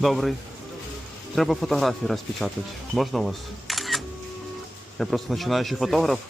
Добрий. Треба фотографії розпечатати. Можна у вас? Я просто починаючий фотограф.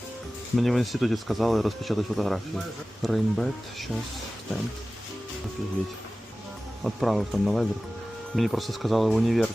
Мені в інституті сказали розпечатати фотографії. Рейнбет, щас, темп. Офігеть. Отправив там на вайбер. Мені просто сказали в універ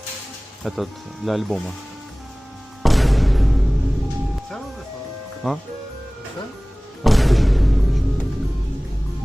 этот, для альбома. Це ви вислали? А? Це? А, точно.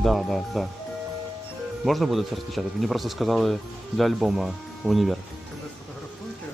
Да, да, да. Можна буде це розпечатати? Мені просто сказали для альбома в універ. Себе сфотографуйте,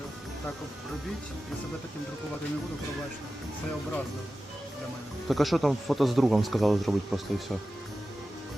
так робіть, я себе таким друкувати не буду, пробачте. Це образливо для мене. Так а що там фото з другом сказали зробити просто і все?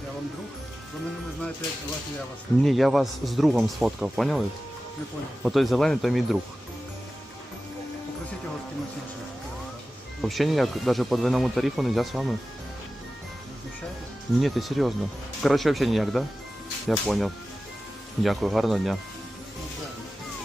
Я вам друг, ви мене не знаєте, як звати, я вас Ні, я вас з другом сфоткав, поняли? не поняв. Отой зелений, то мій друг. Попросіть його з кимось іншим сфотографувати. Вообще ніяк, даже по двойному тарифу нельзя з вами. Ви знущаєтесь? Ні, ти серйозно. Коротше, вообще ніяк, да? Я понял. Дякую, гарного дня.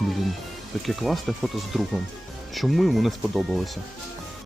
Блін, таке класне фото з другом. Чому йому не сподобалося?